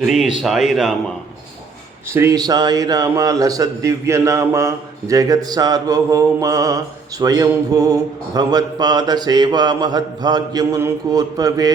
శ్రీ సాయిరామ. శ్రీ సాయిరామ లసద్దివ్యనామ జగత్సార్వభౌమ స్వయంభూ భవత్పాద సేవా మహద్భాగ్యమున్ కూర్పవే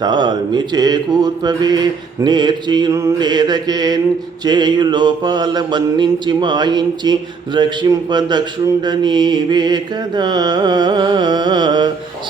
తాల్మి చేకూర్పవే నేర్చియున్ నేరకేన్ చేయు లోపాల మన్నించి మాయించి రక్షింపదక్షుండ నీవే కదా.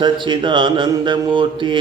సచ్చిదానందమూర్తి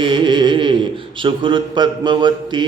సుహృత్పద్మవర్తి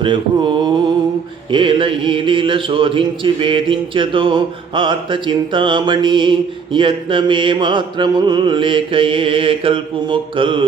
ప్రభు ఏల ఈ లీల శోధించి వేధించదో ఆర్త చింతామణి యత్నమే మాత్రము లేకయే కల్పు మొక్కల్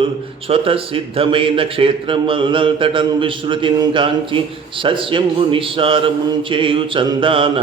స్వతసిద్ధమైన క్షేత్రమల్నల్తటన్ విశ్రుతిన్ కాంచి సస్యంబు నిస్సారమున్ చేయు చందాన.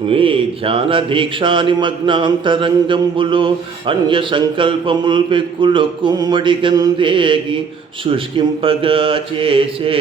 మీ ధ్యాన దీక్షా నిమగ్నాంతరంగంబులో అన్య సంకల్పముల్ పెక్కులు కుమ్మడి గందేగి శుష్కింపగా చేసే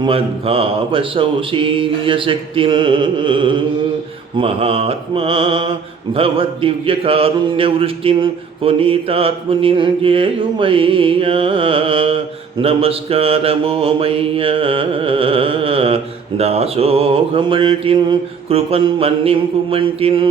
మద్భావ సౌశీల్య శక్తిని మహాత్మా భవద్దివ్య కారుణ్య వృష్టిన్ పునీతాత్మునిన్ జేయుమయ్యా నమస్కారమోమయ్యా దాసోహమల్టిన్ కృపన్ మన్నింపుమంటిన్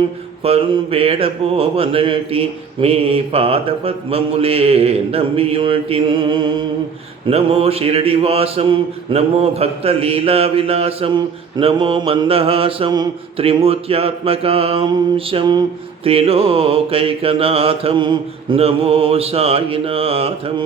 పరున్ వేడబోవనటి మీ పాదపద్మములే నమ్మియుటిన్. నమో షిరిడివాసం నమో భక్తలీలా విలాసం నమో మందహాసం త్రిమూర్త్యాత్మకాంశం త్రిలోకైకనాథం నమో సాయినాథం.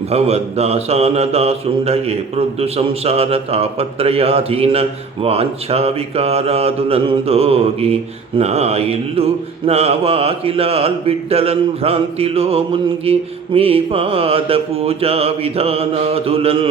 భవద్దాసానదాసుండయే పృద్దు సంసార తాపత్రయాధీన వాంఛావికారాదులందోగి నా ఇల్లు నా వాకిలాల్ బిడ్డలన్ భ్రాంతిలో మున్గి మీ పాద పూజా విధానాదులన్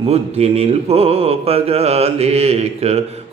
బుద్ధి నిల్పోపగా లేక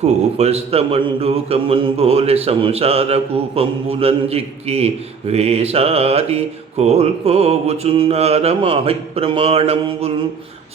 కూపస్థమండూక మున్బోలె సంసార కూపంబులన్ జిక్కి వేసాది కోల్పోవుచున్నార మాహి ప్రమాణంబుల్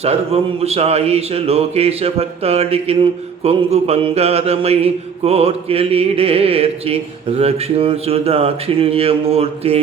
சர்வம்பு சாயீஷ லோகேஷ பக்தாடிக்கின் கொங்கு பங்காதமை கோர்க்கெலீடேர்ச்சி ரக்ஷில் சுதாட்சிணியமூர்த்தே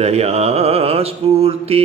தயாஸ்பூர்த்தி.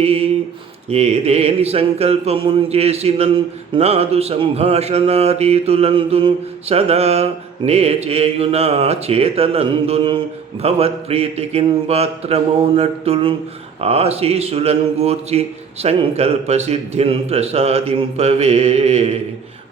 ఏదేని సంకల్పమున్ చేసినన్ నాదు సంభాషణారీతులందున్ సదా నే చేయునా చేతనందున్ భవత్ప్రీతికిన్ పాత్రమౌనట్టుల్ ఆశీసులన్ గూర్చి సంకల్ప సిద్ధిన్ ప్రసాదింపవే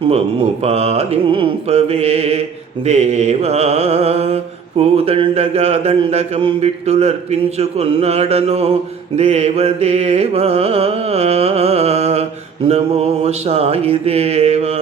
మమ్ము పాలింపవే. దేవా పూదండగా దండకం విట్టులర్పించుకున్నాడనో దేవదేవా. నమో సాయి దేవా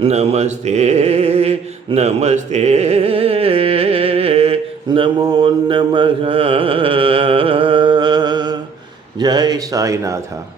నమస్తే నమస్తే నమో నమ జై సాయినాథ